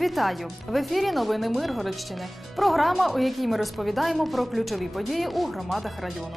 Вітаю! В ефірі новини Миргородщини. Програма, у якій ми розповідаємо про ключові події у громадах району.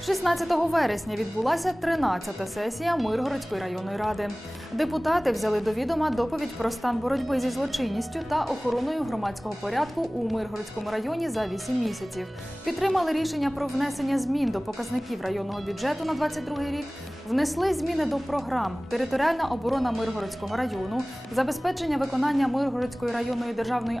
16 вересня відбулася 13-та сесія Миргородської районної ради. Депутати взяли до відома доповідь про стан боротьби зі злочинністю та охороною громадського порядку у Миргородському районі за 8 місяців. Підтримали рішення про внесення змін до показників районного бюджету на 22 рік, внесли зміни до програм Територіальна оборона Миргородського району, забезпечення виконання Миргородської районної державної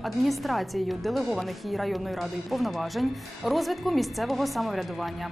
адміністрацією делегованих її районною радою повноважень, розвитку місцевого самоврядування.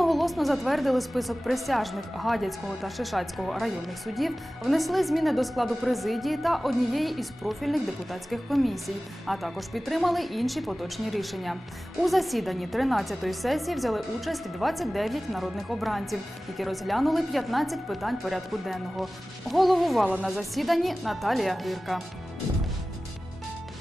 Одноголосно затвердили список присяжних Гадяцького та Шишацького районних судів, внесли зміни до складу президії та однієї із профільних депутатських комісій, а також підтримали інші поточні рішення. У засіданні 13-ї сесії взяли участь 29 народних обранців, які розглянули 15 питань порядку денного. Головувала на засіданні Наталія Гирка.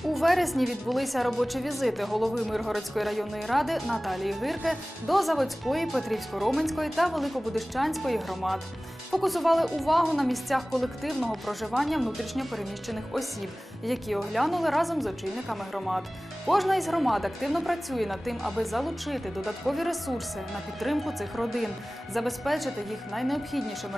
У вересні відбулися робочі візити голови Миргородської районної ради Наталії Гирке до Заводської, Петрівсько-Роменської та Великобудищанської громад. Фокусували увагу на місцях колективного проживання внутрішньопереміщених осіб, які оглянули разом з очільниками громад. Кожна із громад активно працює над тим, аби залучити додаткові ресурси на підтримку цих родин, забезпечити їх найнеобхіднішими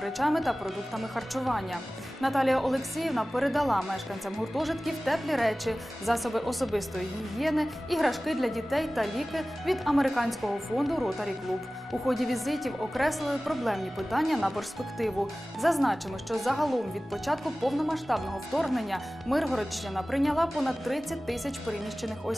речами та продуктами харчування. Наталія Олексіївна передала мешканцям гуртожитків теплі речі, засоби особистої гігієни, іграшки для дітей та ліки від американського фонду Ротарі Клуб. У ході візитів окреслили проблемні питання на перспективу. Зазначимо, що загалом від початку повномасштабного вторгнення Миргородщина прийняла понад 30 тисяч переміщених осіб.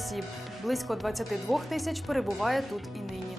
Близько 22 тисяч перебуває тут і нині.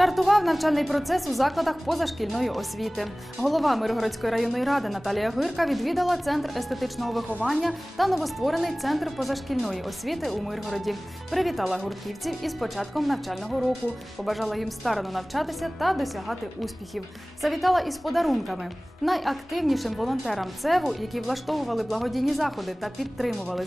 Стартував навчальний процес у закладах позашкільної освіти. Голова Миргородської районної ради Наталія Гирка відвідала центр естетичного виховання та новостворений центр позашкільної освіти у Миргороді. Привітала гуртківців із початком навчального року, побажала їм старано навчатися та досягати успіхів. Завітала із подарунками. Найактивнішим волонтерам ЦЕВу, які влаштовували благодійні заходи та підтримували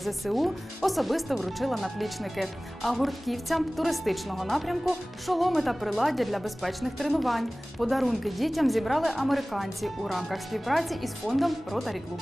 ЗСУ, особисто вручила наплічники. А гуртківцям туристичного напрямку шоломи та приладдя для безпечних тренувань. Подарунки дітям зібрали американці у рамках співпраці із фондом Ротарі Клуб.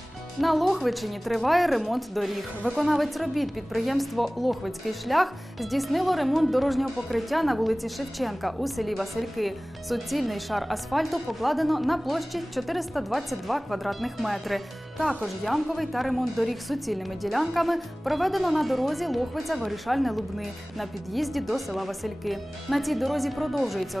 На Лохвичині триває ремонт доріг. Виконавець робіт підприємство Лохвицький шлях здійснило ремонт дорожнього покриття на вулиці Шевченка у селі Васильки. Суцільний шар асфальту покладено на площі 422 квадратних метри. Також ямковий та ремонт доріг суцільними ділянками проведено на дорозі Лохвиця Вирішальне Лубни на під'їзді до села Васильки. На цій дорозі продовжується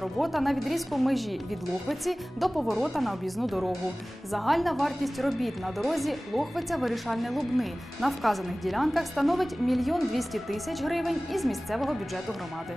робота на відрізку межі від Лохвиці до поворота на об'їзну дорогу. Загальна вартість робіт на дорозі Лохвиця Вирішальне Лубни на вказаних ділянках становить мільйон 200 тисяч гривень із місцевого бюджету громади.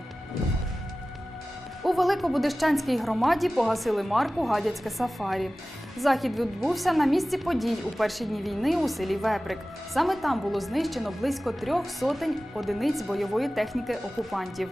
У Великобудищанській громаді погасили марку Гадяцьке сафарі. Захід відбувся на місці подій у перші дні війни у селі Веприк. Саме там було знищено близько трьох сотень одиниць бойової техніки окупантів.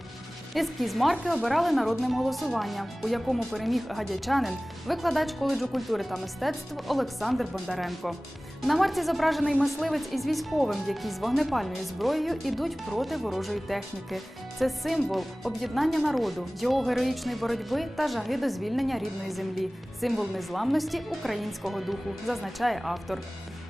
Ескіз марки обирали народним голосуванням, у якому переміг гадячанин, викладач коледжу культури та мистецтв Олександр Бондаренко. На марці зображений мисливець із військовим, які з вогнепальною зброєю ідуть проти ворожої техніки. Це символ об'єднання народу, його героїчної боротьби та жаги до звільнення рідної землі, символ незламності українського духу, зазначає автор.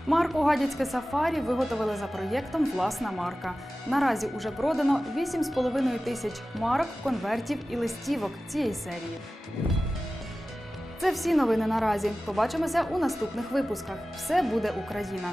Марку Гадяцьке сафарі виготовили за проєктом Власна марка. Наразі уже продано 8,5 тисяч марок, конвертів і листівок цієї серії. Це всі новини наразі. Побачимося у наступних випусках. Все буде Україна!